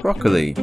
Broccoli.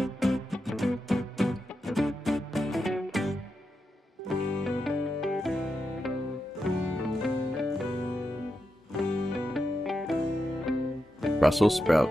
Brussels sprout.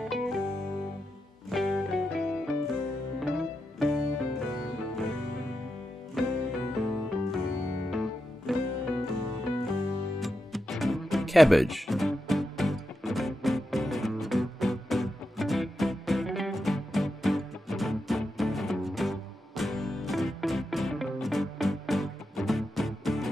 Cabbage.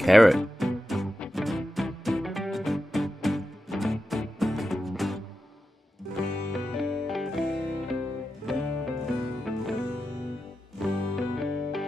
Carrot.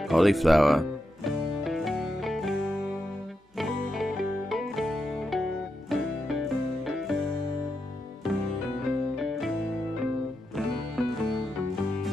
Cauliflower.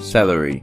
Celery.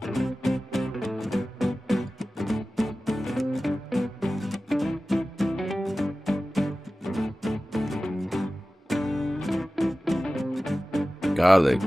Garlic.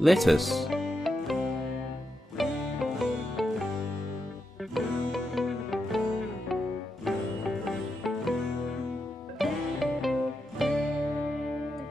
Lettuce.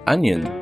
Onion.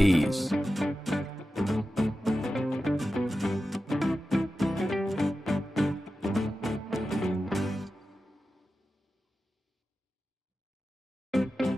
Peas.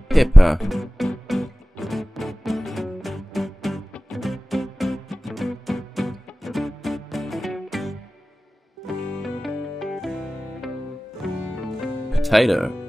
Pepper. Potato.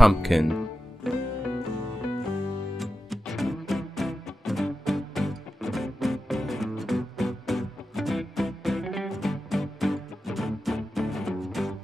Pumpkin.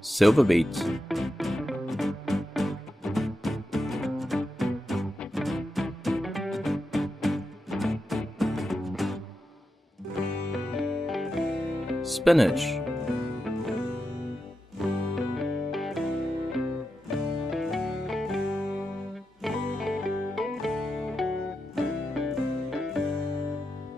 Silver beet. Spinach.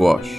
Squash.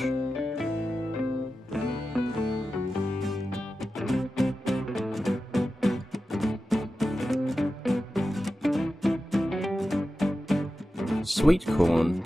Sweet corn.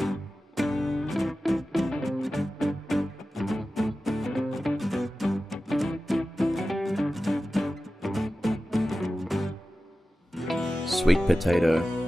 Sweet potato.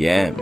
Yam.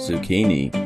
Zucchini.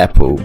Apple.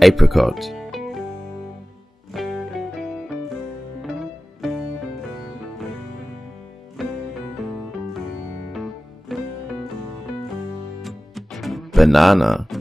Apricot. Banana.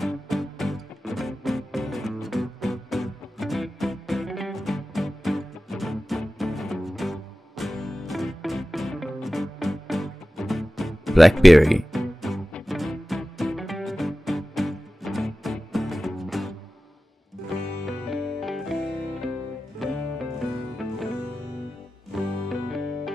Blackberry.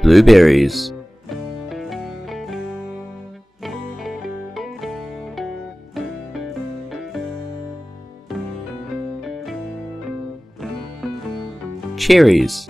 Blueberries. Cherries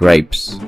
Grapes.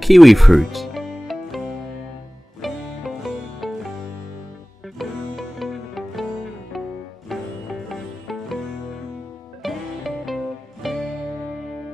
Kiwi fruit.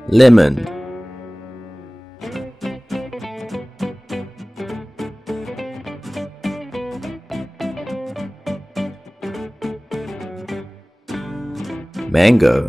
Lemon Mango.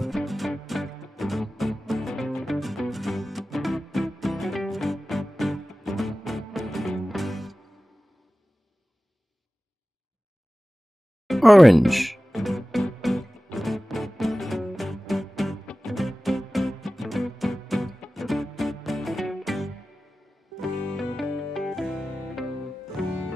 Orange.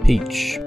Peach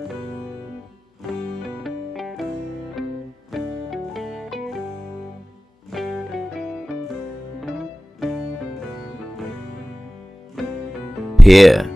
Pear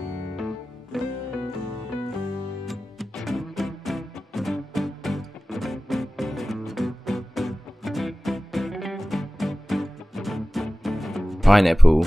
Pineapple.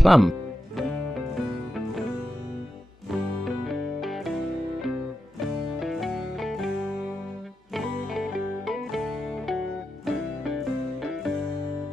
Plum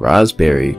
Raspberry.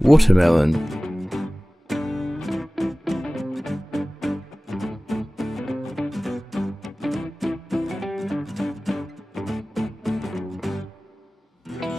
Watermelon.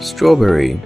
Strawberry